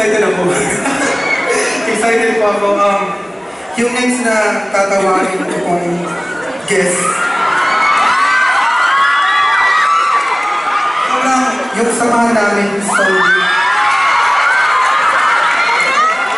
excited ako. excited po ako. Um, yung next na tatawarin ko pong guest. Sobrang yung samahan namin so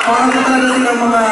Parang talaga silang mga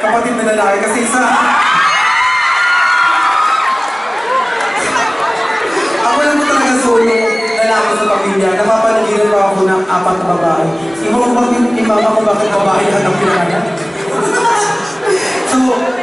kapatid na lalaki kasi isa mama ko bakit babae ang anak pinangalan. so,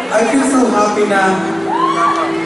I feel so happy na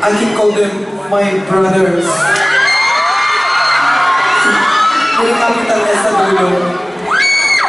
I can call them my brothers. May capital S sa dulo.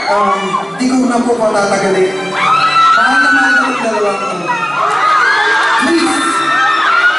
Um, di ko na po patatagalin. Mahal na mahal ko yung dalawang to. Please,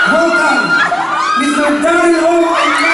welcome, Mr. Daryl O.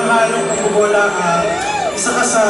walang halong pagbubola. ah, isa ka sa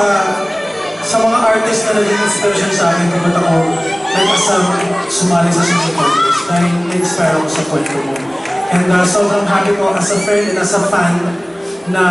sa mga artist na naging inspiration sa akin kung ba't ako nag-asam sumali sa singing contest dahil na-inspire ako sa kwento mo. And uh, sobrang happy ko as a friend and as a fan na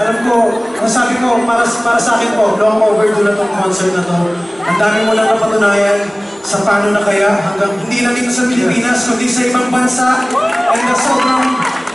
alam ko, ang sabi ko, para, para sa akin po, long overdue na tong concert na to. Ang dami mo lang napatunayan sa paano na kaya hanggang hindi lang dito sa Pilipinas, kundi sa ibang bansa. And uh, sobrang,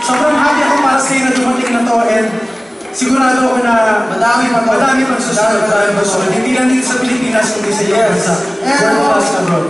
sobrang happy ako para sa iyo na dumating na to. And sigurado ako na Madami pa madami pang susunod. Madami pang susunod. Hindi lang dito sa Pilipinas, kundi sa ibang bansa. Eh, ako,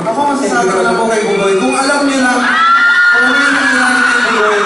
ako masasabi ko lang po kay Buboy, kung alam niyo lang, kung ano yung nangyayari kay Buboy,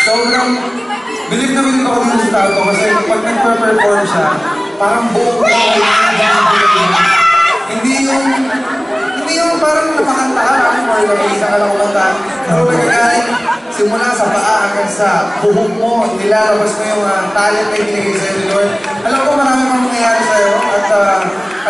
sobrang, believe na believe ako sa tao ko kasi pag nagpe-perform siya, parang buong buhay niya. Hindi yung, yung parang napakanta ka lang or nag-iisa ka lang kumanta. Pero nagagaling, simula sa paa hanggang sa buhok mo, nilalabas mo yung uh, talent na binigay sa'yo ni Lord. Alam ko marami pang mangyayari sa'yo at uh,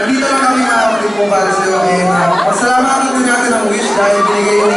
andito lang kami mga kapatid mo para sa'yo. And uh, pasalamatan din natin ang wish dahil binigay yung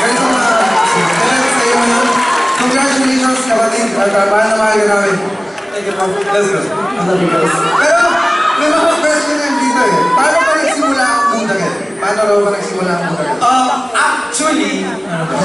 ganito mga talent sa'yo ngayon. Congratulations kapatid at uh, na mahal ka. Thank you, Mom. Let's go. I love you guys. Pero, may mga question din dito eh. Paano ba nagsimula ang Raw ba nagsimula ang Budagan? Uh, actually, ano ba?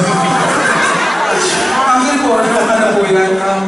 Actually po, ano, ano po yan? Um,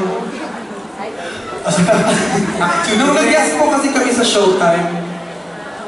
Nung nag-guest po kasi kami sa Showtime,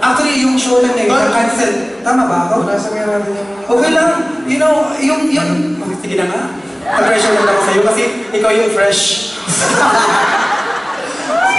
actually yung show lang na yun, cancel. Tama ba ako? Nasa nga natin yung... Okay lang. You know, yung, yung, sige na nga. Nag-pressure lang ako sa'yo kasi ikaw yung fresh.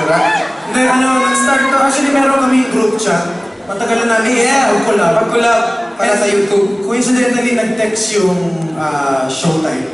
Sira? Hindi, ano, nag-start to. Actually, meron kami group chat. Matagal na namin Yeah, mag-collab. Mag-collab para sa YouTube. Coincidentally, nag-text yung ah, showtime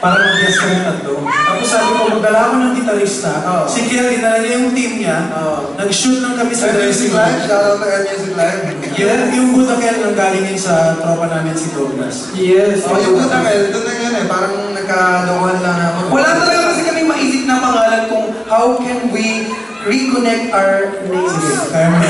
para mag-guest kami tatlo. Tapos sabi ko, magdala ako ng gitarista. Oo. Si Kiel, dinala niya yung team niya. Oo. Nag-shoot lang kami sa dressing room. Live, shout out to Music Live. Yung, yung Budakel, nang galing yun sa tropa namin si Douglas. Yes. Oh, yung Butakel, doon na yun eh. Parang nagkadohan lang ako. Wala talaga kasi kami maisip na pangalan kung how can we reconnect our names. Sige, kaya mo.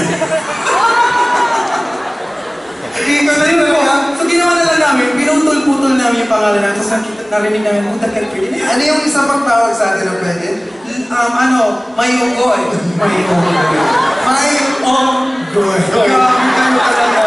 Ko na yun ha. So ginawa na lang namin, pinutol-putol namin yung pangalan natin. Nakita, narinig namin, Butakel pwede na yan. Ano yung isa pang tawag sa atin ng pwede? Um, ano, may unggoy. May unggoy. May unggoy. Grabe kayo talaga.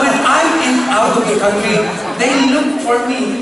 When I'm in out of the country, they look for me.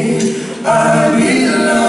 I belong